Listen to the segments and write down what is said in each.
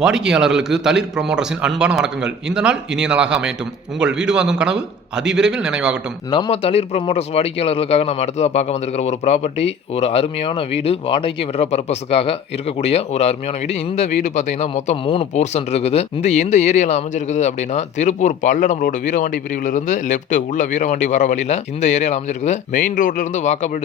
வாடிக்கையாளர்களுக்கு தளிர் ப்ரொமோட்டர்ஸின் அன்பான வணக்கங்கள். இந்த நாள் இனிய நாளாக அமையட்டும். உங்கள் வீடு வாங்கும் கனவு அதிவிரைவில் நினைவாகட்டும். நம்ம தளிர் ப்ரமோட்டர்ஸ் வாடிக்கையாளர்களுக்காக நம்ம அடுத்ததாக பார்க்க வந்திருக்கிற ஒரு ப்ராப்பர்ட்டி ஒரு அருமையான வீடு வாடகைக்கு விடுற பர்பஸுக்காக இருக்கக்கூடிய ஒரு அருமையான வீடு. இந்த வீடு பார்த்தீங்கன்னா மொத்தம் மூணு போர்ஷன் இருக்குது. இந்த எந்த ஏரியாவில் அமைஞ்சிருக்குது அப்படின்னா திருப்பூர் பல்லடம் ரோடு வீரவாண்டி பிரிவிலிருந்து லெஃப்ட் உள்ள வீரவாண்டி வர வழியில் இந்த ஏரியாவில் அமைஞ்சிருக்குது. மெயின் ரோட்ல இருந்து வாக்கபிள்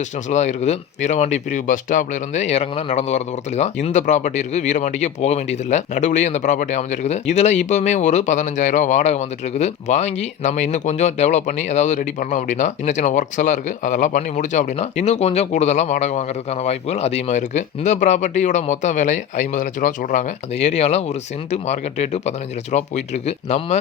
டிஸ்டன்ஸில் தான் இருக்குது. வீரவாண்டி பிரிவு பஸ் ஸ்டாப்ல இருந்து இறங்கினா நடந்து வர தூரத்தில் தான் இந்த ப்ராப்பர்ட்டி இருக்குது வீரவாண்டிக்கே போக வேண்டியதில்லை. நடுவுலயே இந்த ப்ராப்பர்ட்டி அமைஞ்சிருக்குது. இதில் இப்போவுமே ஒரு பதினஞ்சாயிரம் ரூபா வாடகை வந்துட்டு இருக்குது வாங்கி நம்ம இன்னும் கொஞ்சம் டெவலப் பண்ணி ஏதாவது ரெடி பண்ணோம் அப்படின்னா சின்ன சின்ன ஒர்க்ஸ் எல்லாம் இருக்குது அதெல்லாம் பண்ணி முடிச்சோம் அப்படின்னா இன்னும் கொஞ்சம் கூடுதலாக வாடகை வாங்குறதுக்கான வாய்ப்புகள் அதிகமாக இருக்குது இந்த ப்ராப்பர்ட்டியோட மொத்த விலை ஐம்பது லட்ச ரூபா சொல்கிறாங்க அந்த ஏரியாவில் ஒரு சென்ட் மார்க்கெட் ரேட்டு பதினஞ்சு லட்ச ரூபா போயிட்டு இருக்கு நம்ம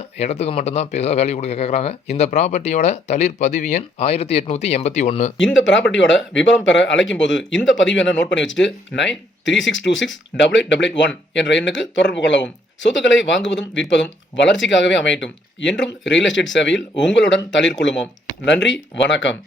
இடத்துக்கு மட்டும்தான் பெருசாக வேல்யூ கொடுக்க கேட்குறாங்க இந்த ப்ராப்பர்ட்டியோட தளிர் பதிவு எண் ஆயிரத்தி எட்நூத்தி எண்பத்தி ஒன்று இந்த ப்ராப்பர்ட்டியோட விவரம் பெற அழைக்கும் போது இந்த பதிவு என்ன நோட் பண்ணி வச்சுட்டு nine three six two six double eight double eight one என்ற எண்ணுக்கு தொடர்பு கொள்ளவும். சொத்துக்களை வாங்குவதும் விற்பதும் வளர்ச்சிக்காகவே அமையட்டும். என்றும் ரியல் எஸ்டேட் சேவையில் உங்களுடன் தளிர் குழுமம் நன்றி வணக்கம்.